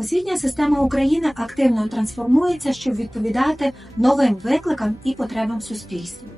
Освітня система України активно трансформується, щоб відповідати новим викликам і потребам суспільства.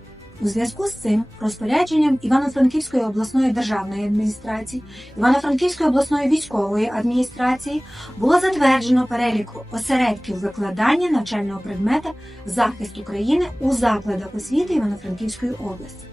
У зв'язку з цим розпорядженням Івано-Франківської обласної державної адміністрації, Івано-Франківської обласної військової адміністрації було затверджено перелік осередків викладання навчального предмета захист України у закладах освіти Івано-Франківської області.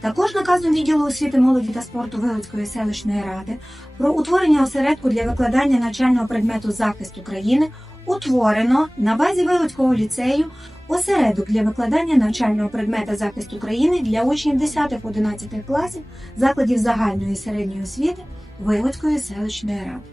Також наказом відділу освіти молоді та спорту Вилицької селищної ради про утворення осередку для викладання навчального предмету захист України утворено на базі Вилицького ліцею осередок для викладання навчального предмета захист України для учнів 10-11 класів закладів загальної і середньої освіти Вилицької селищної ради.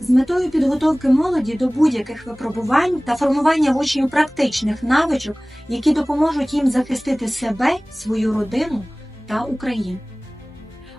З метою підготовки молоді до будь-яких випробувань та формування учнів практичних навичок, які допоможуть їм захистити себе, свою родину та Україну.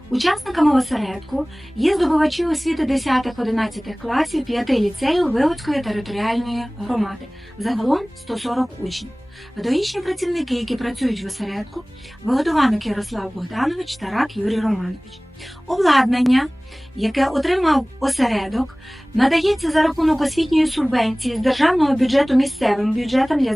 Учасниками осередку є здобувачі освіти 10-11 класів 5 ліцеїв Вилицької територіальної громади, загалом 140 учнів. Педагогічні працівники, які працюють в осередку, Вигодованик Ярослав Богданович та Рак Юрій Романович. Обладнання, яке отримав осередок, надається за рахунок освітньої субвенції з державного бюджету місцевим бюджетам для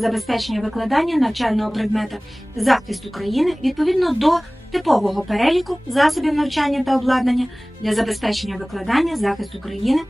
забезпечення викладання навчального предмета захист України відповідно до типового переліку засобів навчання та обладнання для забезпечення викладання захист України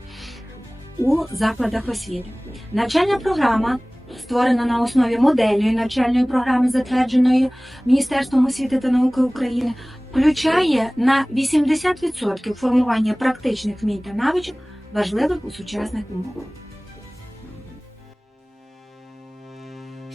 у закладах освіти. Навчальна програма. Створена на основі модельної навчальної програми, затвердженої Міністерством освіти та науки України, включає на 80% формування практичних вмінь та навичок, важливих у сучасних умовах.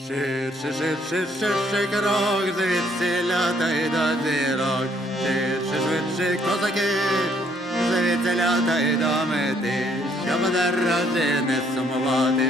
Ширше, ширше, ширше крок, звідсіля та й до зірок. Ширше, швидше, козаки, звідсіля та й до мети. Щоб дорозі не сумувати,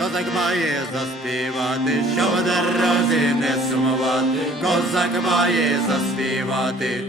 козак має заспівати. Щоб дорозі не сумувати, козак має заспівати.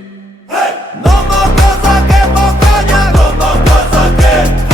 Домо козаки по конях, домо козаки,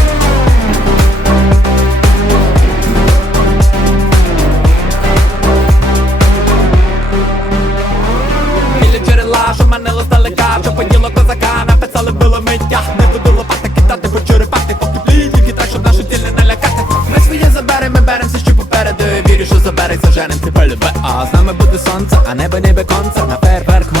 забереться, женем ці полюбе А з нами буде сонце, а небо ніби концерт На фейерверк я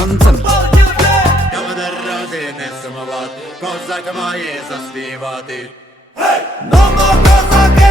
Щоб дорозі не сумувати, козак має заспівати. Домо козаки